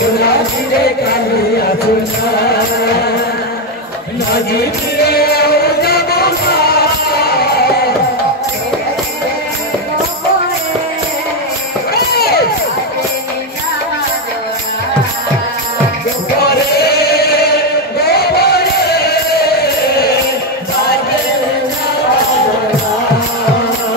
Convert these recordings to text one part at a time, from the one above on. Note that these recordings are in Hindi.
Nadi de kani adusa, Nadi de.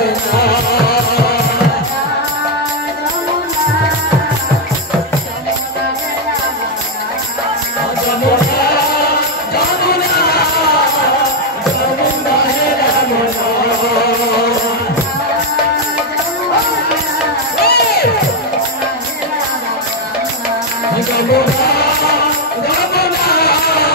Oh,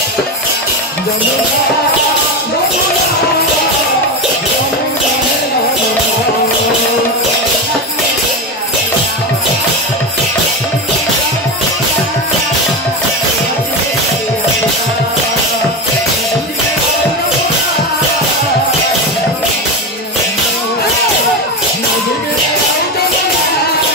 रे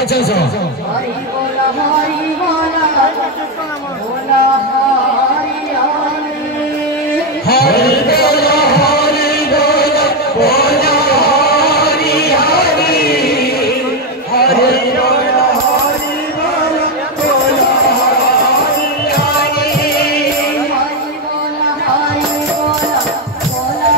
अच्छा सा हरि बोल हरि बोल बोल हरि हरि हरि बोलो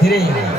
धीरे धीरे।